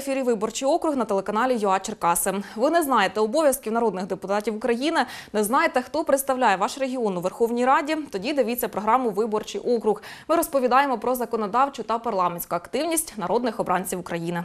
Ефірі Виборчий округ на телеканалі ЮА Черкаси. Ви не знаєте обов'язків народних депутатів України, не знаєте, хто представляє ваш регіон у Верховній Раді. Тоді дивіться програму Виборчий округ. Ми розповідаємо про законодавчу та парламентську активність народних обранців України.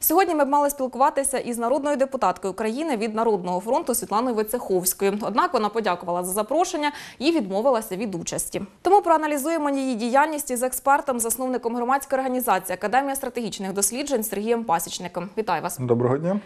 Сьогодні ми б мали спілкуватися із народною депутаткою України від Народного фронту Світланою Вицеховською. Однак вона подякувала за запрошення і відмовилася від участі. Тому проаналізуємо її діяльність із експертом, засновником громадської організації Академія стратегічних досліджень Сергієм Пасічником. Вітаю вас. Доброго дня.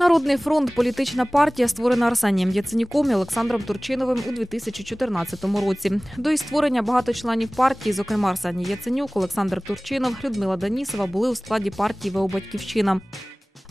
Народний фронт політична партія, створена Арсенієм Яценюком і Олександром Турчиновим у 2014 році. До її створення багато членів партії, зокрема Арсеній Яценюк, Олександр Турчинов, Людмила Данісова, були у складі партії ВО Батьківщина.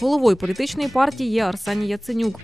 Головою політичної партії є Арсеній Яценюк.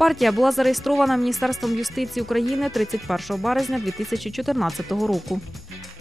Партія була зареєстрована Міністерством юстиції України 31 березня 2014 року.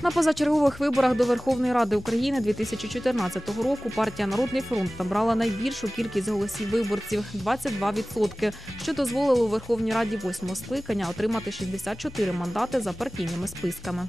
На позачергових виборах до Верховної Ради України 2014 року партія Народний фронт набрала найбільшу кількість голосів виборців 22%, що дозволило у Верховній Раді восьмого скликання отримати 64 мандати за партійними списками.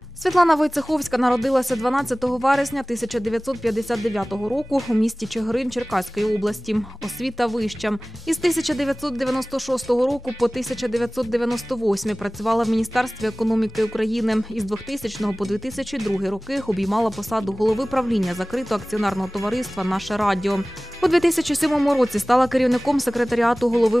Світлана Войцеховська народилася 12 вересня 1959 року у місті Чигирин Черкаської області. Освіта вища. Із 1996 року по 1998 працювала в Міністерстві економіки України. Із 2000 по 2002 роки обіймала посаду голови правління закритого акціонерного товариства Наше Радіо. У 2007 році стала керівником секретаріату голови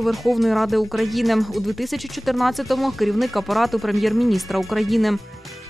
Верховної Ради України. У 2014-му керівник апарату прем'єр-міністра України.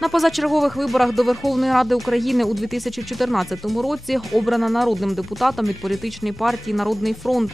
На позачергових виборах до Верховної Ради України у 2014 році обрана народним депутатом від політичної партії Народний фронт.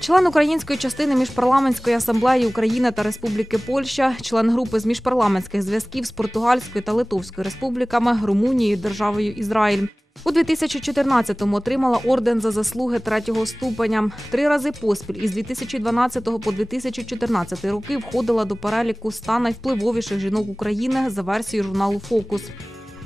Член української частини міжпарламентської асамблеї України та Республіки Польща, член групи з міжпарламентських зв'язків з Португальською та Литовською республіками, Румунією, державою Ізраїль. У 2014-му отримала орден за заслуги третього ступеня. Три рази поспіль із 2012 по 2014 роки входила до переліку ста найвпливовіших жінок України за версією журналу Фокус.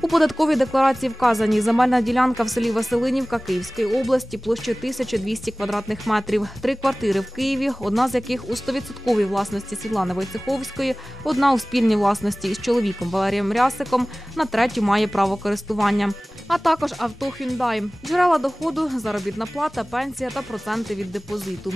У податковій декларації вказані земельна ділянка в селі Василинівка Київської області площею 1200 квадратних метрів, три квартири в Києві, одна з яких у 100% власності Світлани Войцеховської, одна у спільній власності із чоловіком Валерієм Рясиком, на третю має право користування. А також авто Hyundai. Джерела доходу, заробітна плата, пенсія та проценти від депозиту.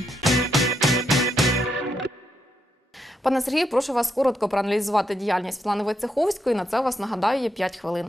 Пане Сергію, прошу вас коротко проаналізувати діяльність Світлани Войцеховської. На це у вас нагадаю є 5 хвилин.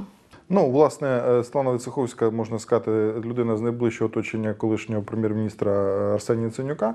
Ну, власне, е, Світлана Вицеховська, можна сказати, людина з найближчого оточення колишнього прем'єр-міністра е, Арсенія Яценюка.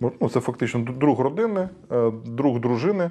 Ну, це фактично друг родини, е, друг дружини.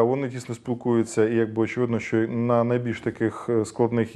Вони тісно спілкуються, і якби очевидно, що на найбільш таких складних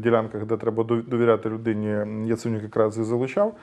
ділянках, де треба довіряти людині, Яценюк якраз і залучав.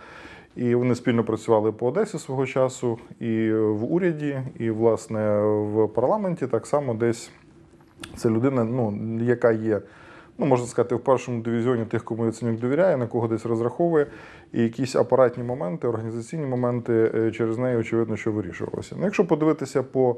І вони спільно працювали по Одесі свого часу, і в уряді, і власне в парламенті. Так само десь це людина, ну яка є ну можна сказати, в першому дивізіоні тих, кому Яценюк довіряє, на кого десь розраховує, і якісь апаратні моменти, організаційні моменти е, через неї, очевидно, що вирішувалося. Ну, Якщо подивитися по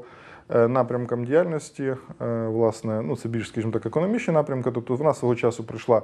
напрямкам діяльності, е, власне, ну це більш, скажімо так, економічні напрямки, тобто вона свого часу прийшла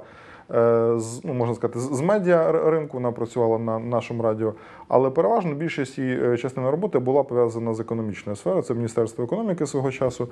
з ну можна сказати, з медіа ринку, вона працювала на нашому радіо, але переважно більшість її частини роботи була пов'язана з економічною сферою. Це Міністерство економіки свого часу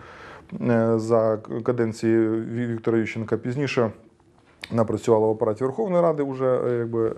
за каденції Віктора Ющенка. Пізніше пізніше вона працювала в апараті Верховної Ради вже е, якби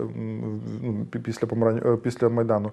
ну, після помирання е, після Майдану.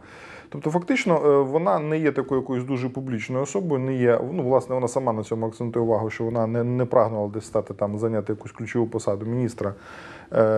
Тобто, фактично, е, вона не є такою якоюсь дуже публічною особою, не є. Ну, власне, вона сама на цьому акцентує увагу, що вона не не прагнула десь стати там, зайняти якусь ключову посаду міністра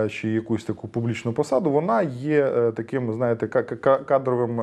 чи якусь таку публічну посаду. Вона є таким, знаєте, кадровим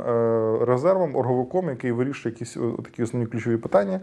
резервом, орговиком, який вирішує якісь такі основні ключові питання.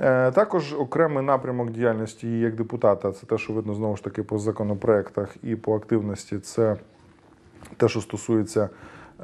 Е, також окремий напрямок діяльності її як депутата це те, що видно знову ж таки по законопроектах і по активності, це те, що стосується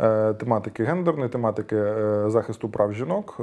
е, тематики гендерної, тематики е, захисту прав жінок,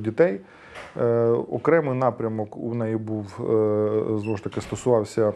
дітей. Окремий напрямок у неї був знову ж таки стосувався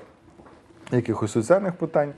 якихось соціальних питань.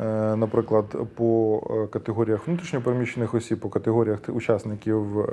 Е, наприклад, по е, категоріях внутрішньопереміщених осіб, по категоріях учасників е,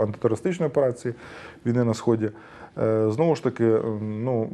антитерористичної операції війни на сході. Знову ж таки, ну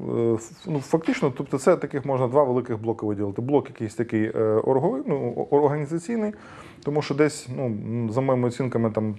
ну фактично, тобто, це таких можна два великих блоки виділити. Блок якийсь такий орговий, ну, організаційний, тому що десь, ну за моїми оцінками, там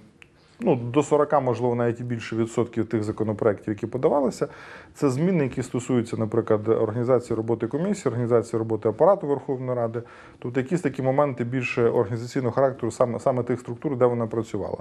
ну, до 40, можливо, навіть і більше відсотків тих законопроєктів, які подавалися, це зміни, які стосуються, наприклад, організації роботи комісії, організації роботи апарату Верховної Ради, тобто якісь такі моменти більше організаційного характеру, саме, саме тих структур, де вона працювала.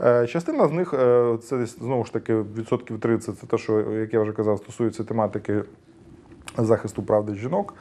Е, Частина з них е, це знову ж таки відсотків 30, це те, що, як я вже казав, стосується тематики захисту прав жінок.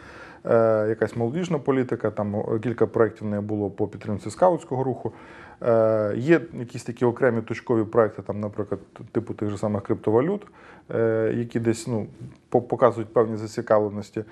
Е, якась молодіжна політика, там кілька проєктів в неї було по підтримці скаутського руху. Е, є якісь такі окремі точкові проекти, там, наприклад, типу тих же самих криптовалют, е, які десь ну, показують певні зацікавленості.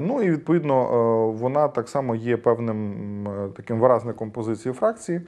Ну і відповідно вона так само є певним таким виразником позиції фракції.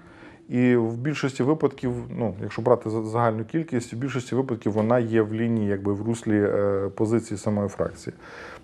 І в більшості випадків, ну якщо брати за- загальну кількість, в більшості випадків вона є в лінії, якби в руслі е, позиції самої фракції.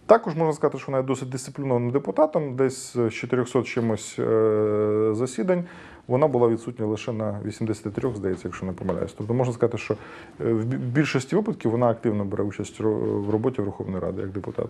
Також можна сказати, що вона є досить дисциплінованим депутатом, десь з 400 чимось е, засідань. Вона була відсутня лише на 83, здається, якщо не помиляюсь. Тобто можна сказати, що е, в більшості випадків вона активно бере участь в роботі Верховної Ради як депутат.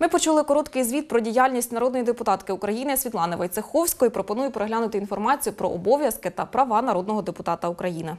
Ми почули короткий звіт про діяльність народної депутатки України Світлани Войцеховської. Пропоную переглянути інформацію про обов'язки та права народного депутата України.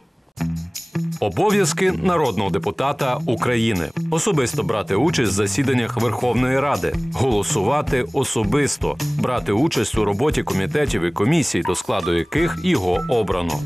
Обов'язки народного депутата України. Особисто брати участь в засіданнях Верховної Ради, голосувати особисто, брати участь у роботі комітетів і комісій, до складу яких його обрано.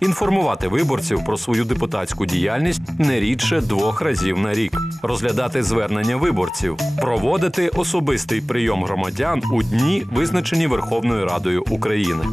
Інформувати виборців про свою депутатську діяльність не рідше двох разів на рік, розглядати звернення виборців, проводити особистий прийом громадян у дні, визначені Верховною Радою України.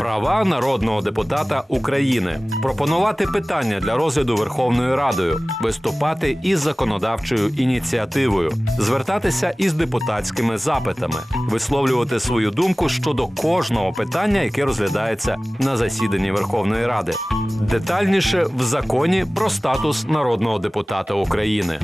Права народного депутата України пропонувати питання для розгляду Верховною Радою, виступати із законодавчою ініціативою, звертатися із депутатськими запитами, висловлювати свою думку щодо кожного питання, яке розглядається на засіданні Верховної Ради. Детальніше в законі про статус народного депутата України.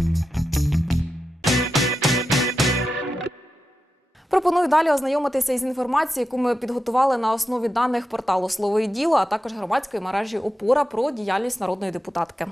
Пропоную далі ознайомитися із інформацією, яку ми підготували на основі даних порталу Слово і діло, а також громадської мережі Опора про діяльність народної депутатки.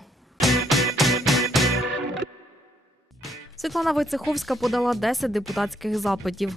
Світлана Войцеховська подала 10 депутатських запитів.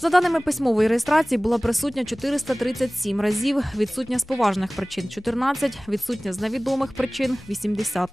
За даними письмової реєстрації, була присутня 437 разів, відсутня з поважних причин 14, відсутня з невідомих причин 80.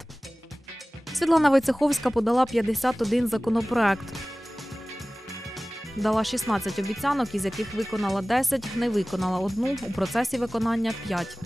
Світлана Войцеховська подала 51 законопроект. Дала 16 обіцянок, із яких виконала 10, не виконала одну, у процесі виконання 5.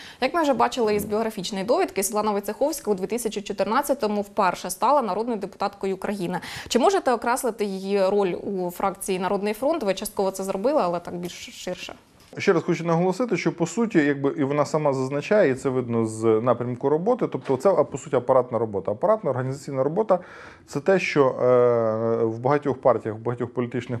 Як ми вже бачили із біографічної довідки, Світлана Войцеховська у 2014-му вперше стала народною депутаткою України. Чи можете окреслити її роль у фракції Народний фронт? Ви частково це зробили, але так більш ширше. Ще раз хочу наголосити, що по суті, якби і вона сама зазначає, і це видно з напрямку роботи. Тобто, це по суті апаратна робота. Апаратна організаційна робота це те, що е, в багатьох партіях, в багатьох політичних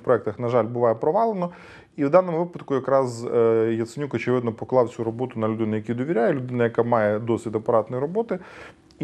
проєктах, на жаль, буває провалено. І в даному випадку якраз е, Яценюк, очевидно, поклав цю роботу на людину, якій довіряє, людина, яка має досвід апаратної роботи.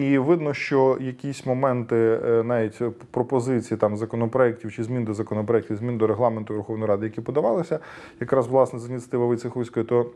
І видно, що якісь моменти, е, навіть пропозиції там законопроєктів чи змін до законопроєктів, змін до регламенту Верховної Ради, які подавалися, якраз власне з ініціативи Войцеховської, то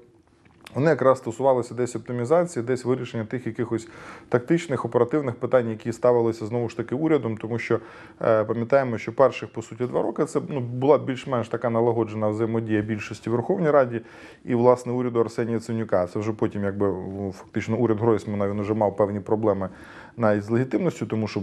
вони якраз стосувалися десь оптимізації, десь вирішення тих якихось тактичних, оперативних питань, які ставилися знову ж таки урядом, тому що е, пам'ятаємо, що перших по суті два роки це ну, була більш-менш така налагоджена взаємодія більшості Верховній Раді і власне уряду Арсенія Ценюка. Це вже потім, якби фактично уряд Гройсмана він вже мав певні проблеми навіть з легітимністю, тому що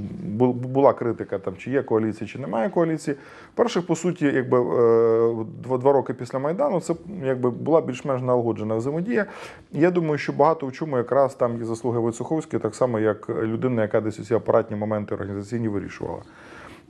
була критика там, чи є коаліція, чи немає коаліції. Перших, по суті, якби е, два, роки після Майдану це якби була більш-менш налагоджена взаємодія. Я думаю, що багато в чому якраз там є заслуги Войцеховської, так само як людина, яка десь усі апаратні моменти організаційні вирішувала.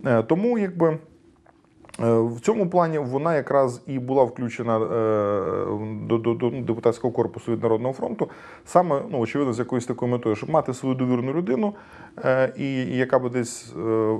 Е, Тому якби. Е, В цьому плані вона якраз і була включена е, до, до, до депутатського корпусу від Народного фронту, саме ну, очевидно, з якоюсь такою метою, щоб мати свою довірну людину, е, і, яка би десь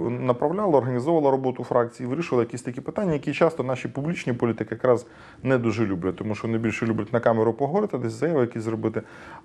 направляла, організовувала роботу фракції, вирішувала якісь такі питання, які часто наші публічні політики якраз не дуже люблять, тому що вони більше люблять на камеру поговорити, десь заяви якісь зробити.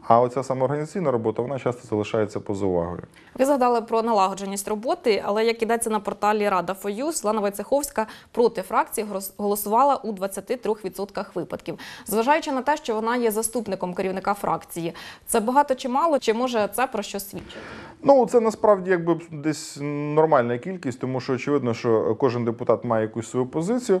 А оця саме організаційна робота, вона часто залишається поза увагою. Ви згадали про налагодженість роботи, але як ідеться на порталі Рада Фою, Світлана Войцеховська проти фракції голосувала у 23% випадків. Зважаючи на те, що вона є заступником керівника фракції, це багато чи мало, чи може це про що свідчить? Ну, це насправді якби десь нормальна кількість, тому що очевидно, що кожен депутат має якусь свою позицію.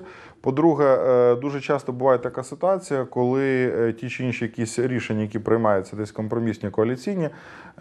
По-друге, е, дуже часто буває така ситуація, коли е, ті чи інші якісь рішення, які приймаються десь компромісні коаліційні,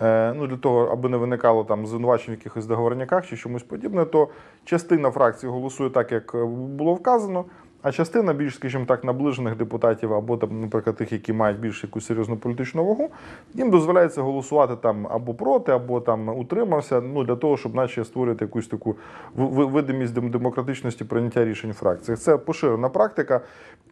е, ну для того, аби не виникало там звинувачень в якихось договорняках чи чомусь подібне, то частина фракції голосує так, як е, було вказано. А частина більш, скажімо так, наближених депутатів або там, наприклад, тих, які мають більш якусь серйозну політичну вагу, їм дозволяється голосувати там або проти, або там утримався. Ну для того, щоб наче створити якусь таку ви- ви- видимість демократичності прийняття рішень фракції. Це поширена практика,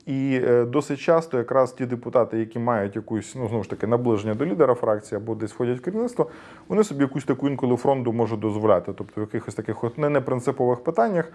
і е, досить часто якраз ті депутати, які мають якусь ну знову ж таки наближення до лідера фракції або десь входять в керівництво, вони собі якусь таку інколи фронту можуть дозволяти. Тобто в якихось таких от не непринципових питаннях,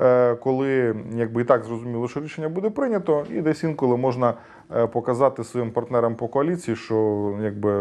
е, коли якби і так зрозуміло, що рішення буде прийнято, і десь інколи можна е, показати своїм партнерам по коаліції, що якби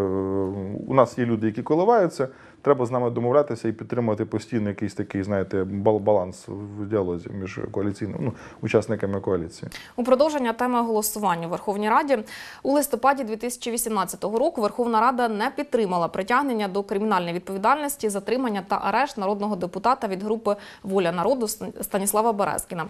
у нас є люди, які коливаються. Треба з нами домовлятися і підтримувати постійно якийсь такий, знаєте, бал- баланс в діалозі між коаліційними ну, учасниками коаліції. У продовження теми голосування у Верховній Раді у листопаді 2018 року Верховна Рада не підтримала притягнення до кримінальної відповідальності, затримання та арешт народного депутата від групи Воля народу Станіслава Березкіна.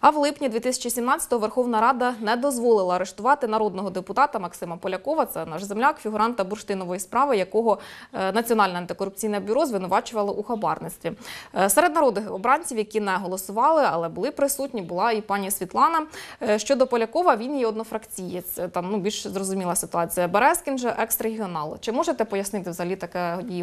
А в липні 2017-го Верховна Рада не дозволила арештувати народного депутата Максима Полякова. Це наш земляк, фігуранта бурштинової справи, якого е, Національне антикорупційне бюро звинувачувало у хабарництві. Е, Серед народних обранців, які не голосували, але були присутні, була і пані Світлана. Е, Щодо Полякова, він є однофракцієць. Там ну більш зрозуміла ситуація. Березкін же екс-регіонал. Чи можете пояснити взагалі таке її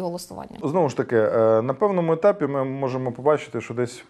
голосування? Знову ж таки, е, на певному етапі ми можемо побачити, що десь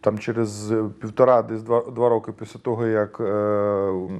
там через півтора, десь два, два роки після того, як е,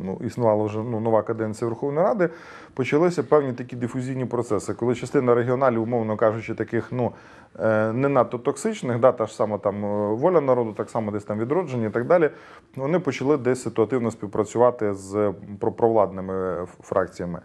ну, існувала вже ну, нова каденція Верховної Ради, почалися певні такі дифузійні процеси, коли частина регіоналів, умовно кажучи, таких ну е, не надто токсичних, да, та ж сама там е, воля народу, так само десь там відродження і так далі, вони почали десь ситуативно співпрацювати з провладними фракціями.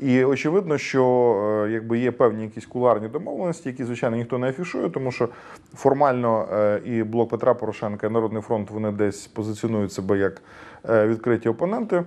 І очевидно, що е, якби є певні якісь куларні домовленості, які, звичайно, ніхто не афішує, тому що формально е, і блок Петра Порошенка, і Народний фронт вони десь позиціонують себе як е, відкриті опоненти.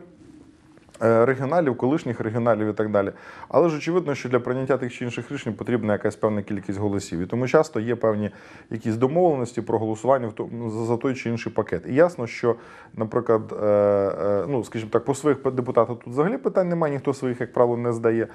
Е, Регіоналів, колишніх регіоналів і так далі. Але ж очевидно, що для прийняття тих чи інших рішень потрібна якась певна кількість голосів. І тому часто є певні якісь домовленості про голосування за- за той чи інший пакет. І ясно, що, наприклад, е, е, ну скажімо так, по своїх депутатах тут взагалі питань немає, ніхто своїх, як правило, не здає.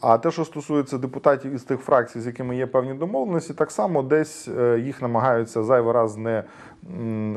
А те, що стосується депутатів із тих фракцій, з якими є певні домовленості, так само десь е, їх намагаються зайвий раз не,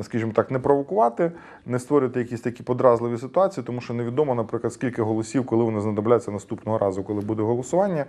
скажімо так, не провокувати, не створити якісь такі подразливі ситуації, тому що невідомо, наприклад, скільки голосів, коли вони знадобляться наступного разу, коли буде голосування.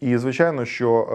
І звичайно, що,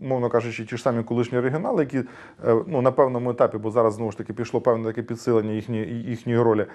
е, мовно кажучи, ті ж самі колишні регіонали, які е, ну, на певному етапі, бо зараз знову ж таки пішло певне таке підсилення їхні, їхньої ролі.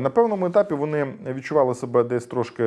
На певному етапі вони відчували себе десь трошки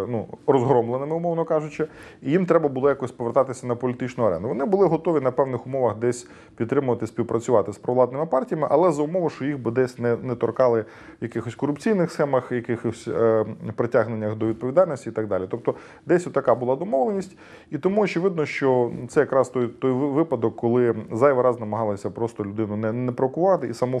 ну, розгромленими, умовно кажучи, і їм треба було якось повертатися на політичну арену. Вони були готові на певних умовах десь підтримувати, співпрацювати з провладними партіями, але за умови, що їх би десь не, не торкали в якихось корупційних схемах, якихось е, притягненнях до відповідальності і так далі. Тобто, десь така була домовленість, і тому очевидно, що це якраз той, той випадок, коли зайвий раз намагалися просто людину не, не провокувати і саму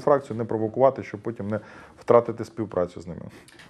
фракцію не провокувати, щоб потім не втратити співпрацю з ними.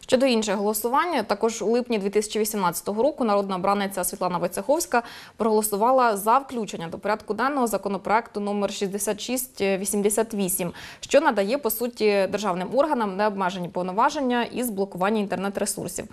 Щодо інших голосувань, також у липні 2018 року народна обраниця Світлана Войцеховська проголосувала за включення до порядку денного законопроекту номер 6688, що надає по суті державним органам необмежені повноваження із блокування інтернет-ресурсів.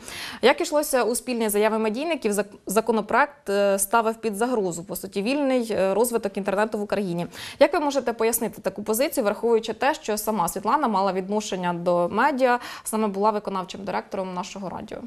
Як ішлося у спільній заяві медійників, законопроект е, ставив під загрозу по суті вільний е, розвиток інтернету в Україні. Як ви можете пояснити таку позицію, враховуючи те, що сама Світлана мала відношення до медіа, саме була виконавчим директором нашого радіо?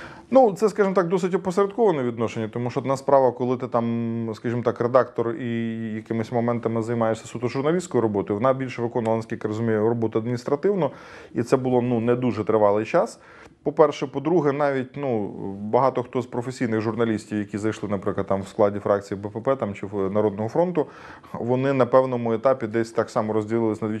Ну, це, скажімо так, досить опосередковане відношення, тому що одна справа, коли ти там, скажімо так, редактор і якимись моментами займаєшся суто журналістською роботою, вона більше виконувала, наскільки розумію, роботу адміністративну, і це було ну не дуже тривалий час. По-перше, по-друге, навіть ну багато хто з професійних журналістів, які зайшли, наприклад, там в складі фракції БПП там чи Народного фронту, вони на певному етапі десь так само розділились на дві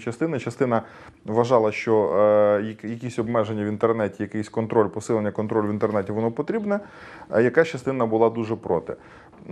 частини. Частина вважала, що е, якісь обмеження в інтернеті, якийсь контроль, посилення контролю в інтернеті, воно потрібне. А яка частина була дуже проти.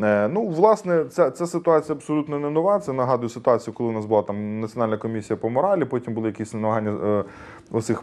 Е, Ну, власне, ця, ця ситуація абсолютно не нова. Це нагадую ситуацію, коли у нас була там національна комісія по моралі, потім були якісь намагання е,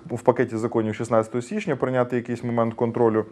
в пакеті законів 16 січня прийняти якийсь момент контролю.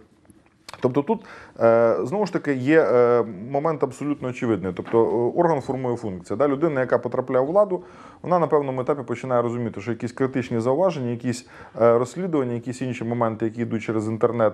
Тобто тут е, знову ж таки є е, момент абсолютно очевидний. Тобто е, орган формує функцію. Да? Людина, яка потрапляє у владу, вона на певному етапі починає розуміти, що якісь критичні зауваження, якісь розслідування, якісь інші моменти, які йдуть через інтернет,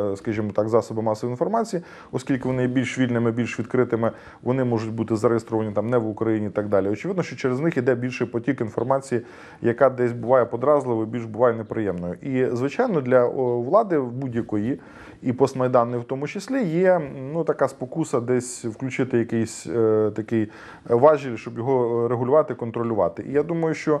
скажімо так, засоби масової інформації, оскільки вони є більш вільними, більш відкритими, вони можуть бути зареєстровані там не в Україні і так далі. Очевидно, що через них іде більший потік інформації, яка десь буває подразливою, більш буває неприємною. І звичайно, для влади будь-якої і постмайданної в тому числі є ну така спокуса десь включити якийсь е, такий важіль, щоб його регулювати, контролювати. І я думаю, що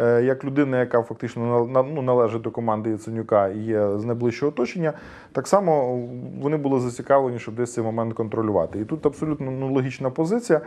е, як людина, яка фактично на- ну, належить до команди Яценюка і є з найближчого оточення, так само вони були зацікавлені, щоб десь цей момент контролювати. І тут абсолютно ну, логічна позиція.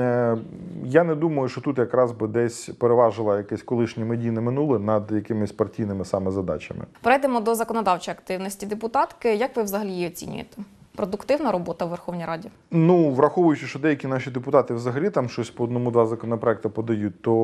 Е, я не думаю, що тут якраз би десь переважило якесь колишнє медійне минуле над якимись партійними саме задачами. Перейдемо до законодавчої активності депутатки. Як ви взагалі її оцінюєте? Продуктивна робота в Верховній Раді? Ну, враховуючи, що деякі наші депутати взагалі там щось по одному-два законопроекти подають, то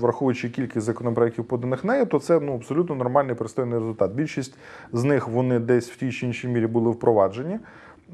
враховуючи кількість законопроєктів поданих нею, то це ну, абсолютно нормальний пристойний результат. Більшість з них вони десь в тій чи іншій мірі були впроваджені.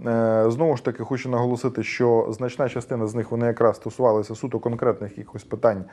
Е, Знову ж таки, хочу наголосити, що значна частина з них вони якраз стосувалися суто конкретних якихось питань,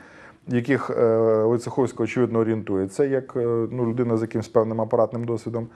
яких е, Войцеховська, очевидно, орієнтується, як е, ну, людина з якимсь певним апаратним досвідом.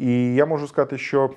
І я можу сказати, що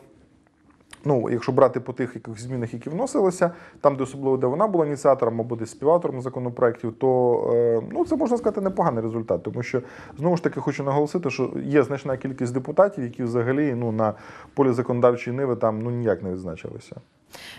Ну, якщо брати по тих якихось змінах, які вносилися, там, де особливо де вона була ініціатором або десь співавтором законопроєктів, то е, ну, це можна сказати непоганий результат. Тому що знову ж таки хочу наголосити, що є значна кількість депутатів, які взагалі ну, на полі законодавчої ниви там ну, ніяк не відзначилися.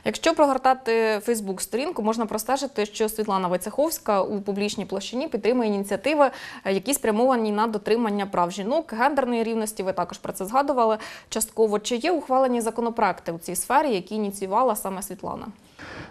Якщо прогортати Фейсбук сторінку, можна простежити, що Світлана Войцеховська у публічній площині підтримує ініціативи, е, які спрямовані на дотримання прав жінок, гендерної рівності. Ви також про це згадували частково. Чи є ухвалені законопроекти у цій сфері, які ініціювала саме Світлана?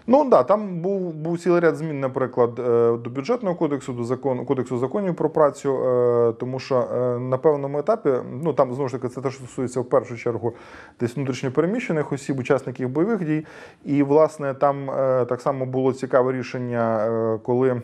Ну да, там був, був цілий ряд змін, наприклад, е, до бюджетного кодексу, до закону кодексу законів про працю, е, тому що е, на певному етапі, ну там знову ж таки, це те, що стосується в першу чергу десь внутрішньопереміщених осіб, учасників бойових дій. І власне там так само було цікаве рішення, коли.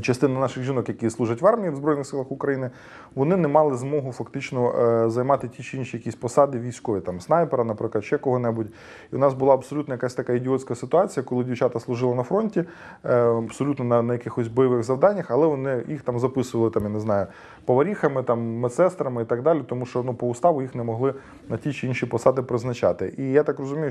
Частина наших жінок, які служать в армії в Збройних силах України, вони не мали змогу фактично е, займати ті чи інші якісь посади військові, там снайпера, наприклад, ще кого-небудь. І у нас була абсолютно якась така ідіотська ситуація, коли дівчата служили на фронті, е, абсолютно на, на якихось бойових завданнях, але вони їх там записували, там, я не знаю, поваріхами, там, медсестрами і так далі, тому що ну, по уставу їх не могли на ті чи інші посади призначати. І я так розумію,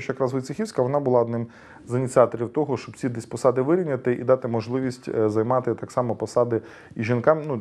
що якраз Войцехівська вона була одним з ініціаторів того, щоб ці десь посади вирівняти і дати можливість е, займати так само посади і жінкам, ну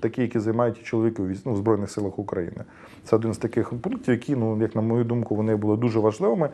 такі, які займають чоловіки ну, в Збройних силах України. Це один з таких пунктів, які, ну як на мою думку, вони були дуже важливими,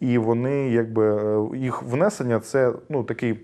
і вони, якби е, їх внесення, це ну такий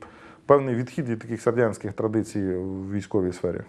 певний відхід від таких радянських традицій в військовій сфері.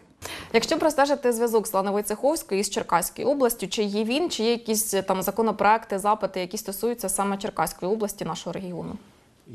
Якщо простежити зв'язок Світлани Войцеховської з Черкаською областю, чи є він, чи є якісь е, там законопроекти, запити, які стосуються саме Черкаської області, нашого регіону?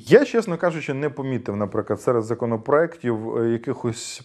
Я, чесно кажучи, не помітив, наприклад, серед законопроєктів е, якихось,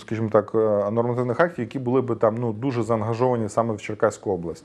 скажімо так, е, нормативних актів, які були би там ну, дуже заангажовані саме в Черкаську область.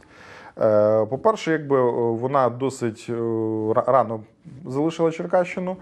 Е, По-перше, якби вона досить рано залишила Черкащину,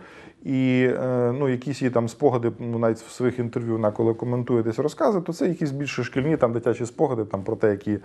і е, ну, якісь її там спогади, ну, навіть в своїх інтерв'ю, вона коли коментує десь розкази, то це якісь більше шкільні там дитячі спогади там, про те, які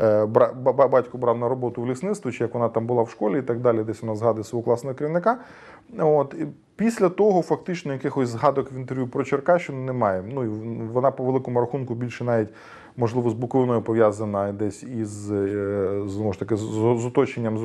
е, батько брав на роботу в лісництво, чи як вона там була в школі і так далі, десь вона згадує свого класного керівника. От, і після того фактично якихось згадок в інтерв'ю про Черкащину немає. Ну, і вона по великому рахунку більше навіть, можливо, з Буковиною пов'язана десь із, е, знову ж таки, з, оточенням, з,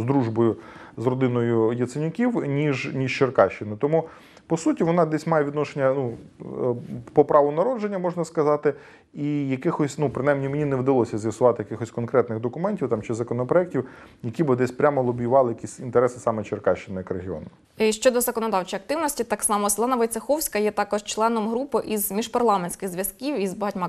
з дружбою з родиною Яценюків, ніж, ніж Черкащини. Тому, по суті, вона десь має відношення ну, е, по праву народження, можна сказати, і якихось, ну, принаймні, мені не вдалося з'ясувати якихось конкретних документів там, чи законопроєктів, які би десь прямо лобіювали якісь інтереси саме Черкащини як регіону. І щодо законодавчої активності, так само Світлана Войцеховська є також членом групи із міжпарламентських зв'язків із багатьма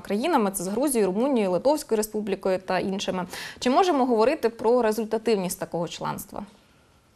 країнами: це з Грузією, Румунією, Литовською республікою та іншими. Чи можемо говорити про результативність такого членства?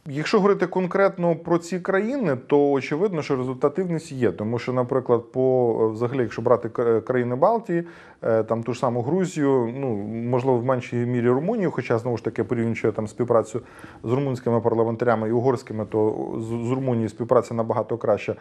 Якщо говорити конкретно про ці країни, то очевидно, що результативність є. Тому що, наприклад, по е, взагалі, якщо брати країни Балтії, е, там ту ж саму Грузію, ну можливо, в меншій мірі Румунію, хоча знову ж таки порівнюючи там співпрацю з румунськими парламентарями і угорськими, то з, Румунією співпраця набагато краща.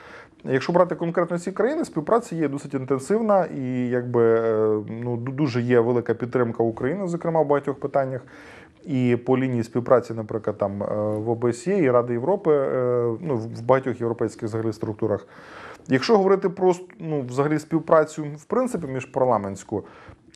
Якщо брати конкретно ці країни, співпраця є досить інтенсивна і якби е, ну дуже є велика підтримка України, зокрема в багатьох питаннях. І по лінії співпраці, наприклад, там е, в ОБСЄ і Ради Європи, е, ну в багатьох європейських взагалі структурах. Якщо говорити про ну, взагалі співпрацю в принципі міжпарламентську,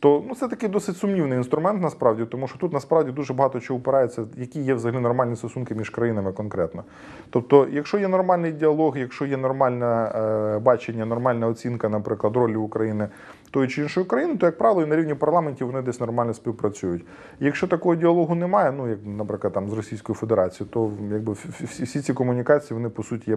то ну, це такий досить сумнівний інструмент насправді, тому що тут насправді дуже багато чого впирається, які є взагалі нормальні стосунки між країнами конкретно. Тобто, якщо є нормальний діалог, якщо є нормальне е, бачення, нормальна оцінка, наприклад, ролі України тої чи іншої країни, то, як правило, і на рівні парламентів вони десь нормально співпрацюють. Якщо такого діалогу немає, ну як, наприклад, там з Російською Федерацією, то якби всі ці комунікації вони по суті є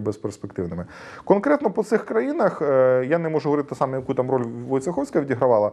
безперспективними. Конкретно по цих країнах е, я не можу говорити саме, яку там роль Войцеховська відігравала.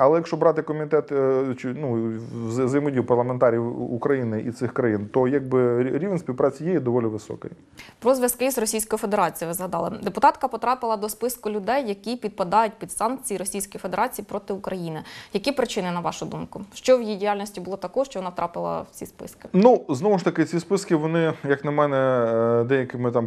Але якщо брати комітет е, ну вза- взаємодію парламентарів України і цих країн, то якби рівень співпраці є і доволі високий. Про зв'язки з Російською Федерацією ви згадали. Депутатка потрапила до списку людей, які підпадають під санкції Російської Федерації проти України. Які причини, на вашу думку? Що в її діяльності було такого, що вона втрапила в ці списки? Ну знову ж таки, ці списки вони, як на мене, е, деякими там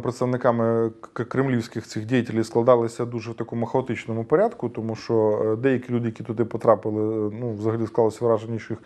представниками кремлівських цих діятелів складалися дуже в такому хаотичному порядку, тому що е, деякі люди, які туди потрапили, е, ну взагалі склалося враження, що їх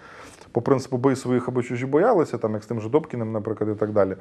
по принципу бої своїх або чужі боялися, там як з тим же Добкіним, наприклад, і так далі.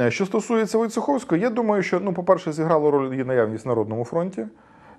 Е, Що стосується Войцеховського, я думаю, що ну, по-перше, зіграло роль її наявність на народному фронті.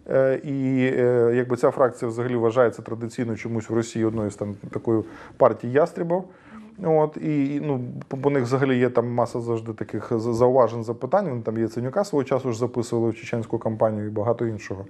Е, І е, якби ця фракція взагалі вважається традиційно чомусь в Росії одною з там такою партій ястрібов. От і ну по, них взагалі є там маса завжди таких зауважень, запитань. Вони там Яценюка свого часу ж записували в чеченську кампанію і багато іншого.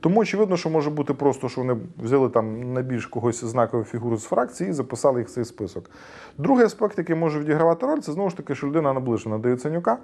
Тому очевидно, що може бути просто, що вони взяли там найбільш когось знакову фігуру з фракції і записали їх в цей список. Другий аспект, який може відігравати роль, це знову ж таки, що людина наближена до Яценюка.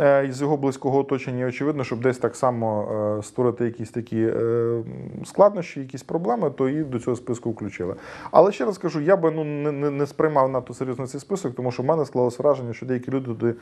Е, Із його близького оточення, очевидно, щоб десь так само е, створити якісь такі е, складнощі, якісь проблеми, то її до цього списку включили. Але ще раз кажу, я би ну не, не, сприймав надто серйозно цей список, тому що в мене склалося враження, що деякі люди туди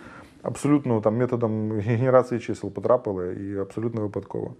абсолютно там методом генерації чисел потрапили і абсолютно випадково.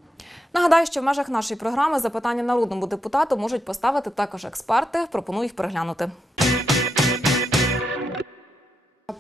Нагадаю, що в межах нашої програми запитання народному депутату можуть поставити також експерти. Пропоную їх переглянути.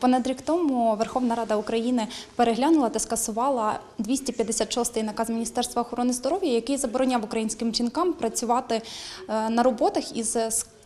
Понад рік тому Верховна Рада України переглянула та скасувала 256-й наказ Міністерства охорони здоров'я, який забороняв українським жінкам працювати е, на роботах із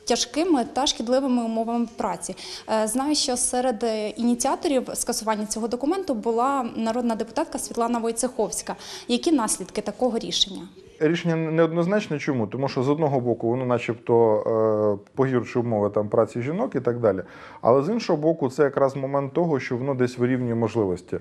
тяжкими та шкідливими умовами праці. Е, Знаю, що серед е, ініціаторів скасування цього документу була народна депутатка Світлана Войцеховська. Які наслідки такого рішення? Рішення неоднозначне. Чому? Тому що з одного боку воно, начебто, е, погіршує умови там праці жінок і так далі. Але з іншого боку, це якраз момент того, що воно десь вирівнює можливості.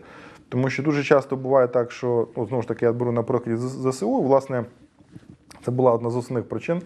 Тому що дуже часто буває так, що ну, знову ж таки я беру на приклад з- ЗСУ. Власне, це була одна з основних причин,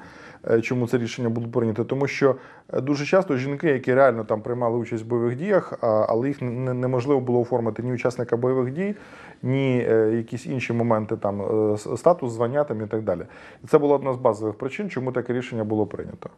е, чому це рішення було прийнято. Тому що е, дуже часто жінки, які реально там приймали участь в бойових діях, але їх неможливо було оформити ні учасника бойових дій, ні е, якісь інші моменти, там е, статус, звання там і так далі. Це була одна з базових причин, чому таке рішення було прийнято.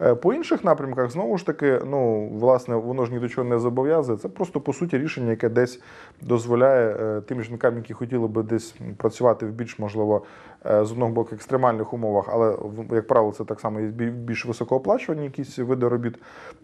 Е, По інших напрямках, знову ж таки, ну власне, воно ж ні до чого не зобов'язує. Це просто по суті рішення, яке десь дозволяє тим жінкам, які хотіли би десь працювати в більш можливо з одного боку екстремальних умовах, але як правило, це так само є більш високооплачувані якісь види робіт,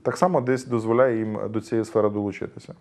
так само десь дозволяє їм до цієї сфери долучитися.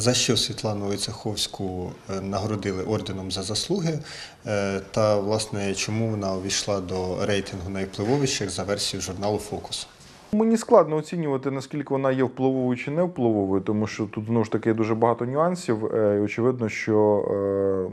За що Світлану Войцеховську е, нагородили орденом за заслуги, е, та власне чому вона увійшла до рейтингу найвпливовіших за версією журналу Фокус? Мені складно оцінювати, наскільки вона є впливовою чи не впливовою, тому що тут знову ж таки дуже багато нюансів. е, І очевидно, що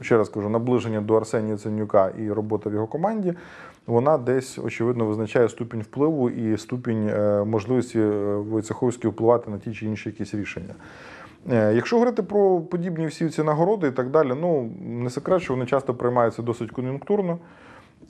ще раз кажу, наближення до Арсенія Ценюка і робота в його команді. Вона десь очевидно визначає ступінь впливу і ступінь можливості Войцеховської впливати на ті чи інші якісь рішення. Е, Якщо говорити про подібні всі ці нагороди і так далі, ну не секрет, що вони часто приймаються досить кон'юнктурно.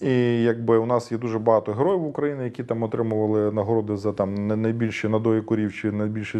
І якби у нас є дуже багато героїв України, які там отримували нагороди за там найбільші надої корів чи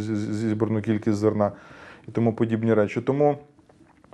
зі- зібрану кількість зерна і тому подібні речі. Тому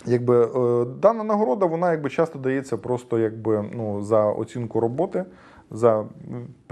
якби е, дана нагорода, вона якби часто дається просто якби ну за оцінку роботи, за м,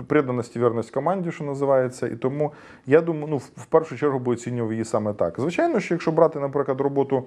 преданість і вірність команді, що називається. І тому я думаю, ну в першу чергу би оцінював її саме так. Звичайно, що якщо брати, наприклад, роботу.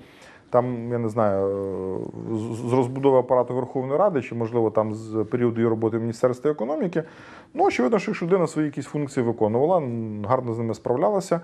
Там, я не знаю, з- розбудови апарату Верховної Ради, чи, можливо, там з періоду її роботи в Міністерстві економіки. Ну, очевидно, що людина свої якісь функції виконувала, гарно з ними справлялася,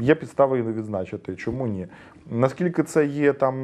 є підстави її відзначити. Чому ні? Наскільки це є там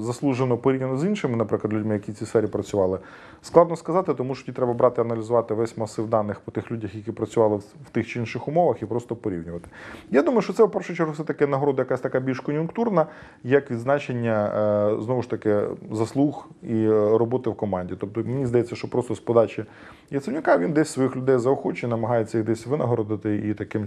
заслужено порівняно з іншими, наприклад, людьми, які в цій сфері працювали, складно сказати, тому що тоді треба брати, аналізувати весь масив даних по тих людях, які працювали в тих чи інших умовах, і просто порівнювати. Я думаю, що це в першу чергу все-таки нагорода якась така більш кон'юнктурна, як відзначення е, знову ж таки заслуг і е, роботи в команді. Тобто мені здається, що просто з подачі Яценюка він десь своїх людей заохочує, намагається їх десь винагородити і таким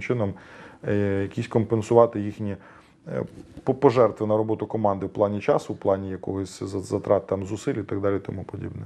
чином якісь компенсувати їхні. е, Пожертви на роботу команди в плані часу, в плані якогось затрат там зусиль і так далі, тому подібне.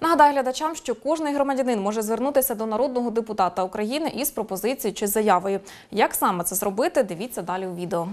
Нагадаю глядачам, що кожний громадянин може звернутися до народного депутата України із пропозицією чи заявою. Як саме це зробити, дивіться далі у відео.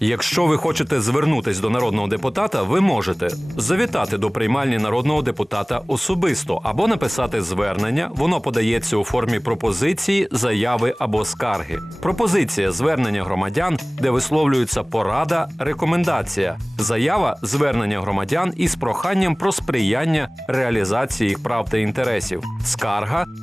Якщо ви хочете звернутись до народного депутата, ви можете завітати до приймальні народного депутата особисто або написати звернення. Воно подається у формі пропозиції, заяви або скарги. Пропозиція звернення громадян, де висловлюється порада, рекомендація. Заява звернення громадян із проханням про сприяння реалізації їх прав та інтересів. Скарга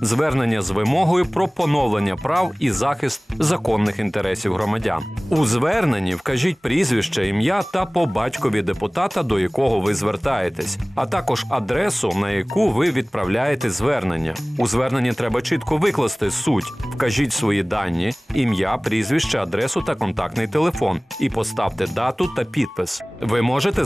звернення з вимогою про поновлення прав і захист законних інтересів громадян. У зверненні вкажіть прізвище, ім'я та по батькові депутата, до якого ви звертаєтесь, а також адресу, на яку ви відправляєте звернення. У зверненні треба чітко викласти суть. Вкажіть свої дані, ім'я, прізвище, адресу та контактний телефон і поставте дату та підпис. Ви можете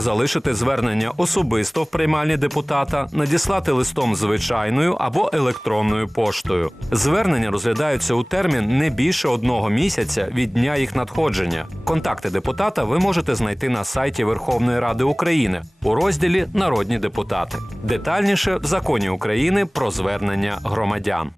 залишити звернення особисто в приймальні депутата, надіслати листом звичайною або електронною поштою. Звернення розглядаються у термін не більше одного місяця від дня їх надходження. Контакти депутата ви можете знайти на сайті Верховної Ради України у розділі Народні депутати. Детальніше в законі України про звернення громадян.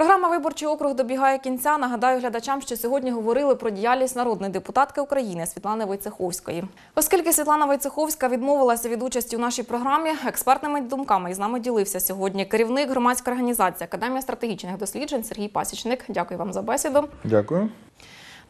Програма Виборчий округ добігає кінця. Нагадаю глядачам, що сьогодні говорили про діяльність народної депутатки України Світлани Войцеховської. Оскільки Світлана Войцеховська відмовилася від участі у нашій програмі, експертними думками із нами ділився сьогодні керівник громадської організації Академія стратегічних досліджень Сергій Пасічник. Дякую вам за бесіду. Дякую.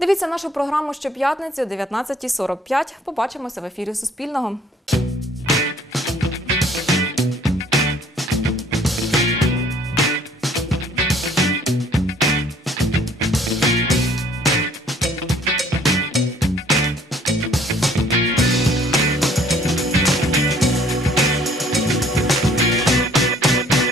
Дивіться нашу програму щоп'ятниці о 19.45. Побачимося в ефірі Суспільного.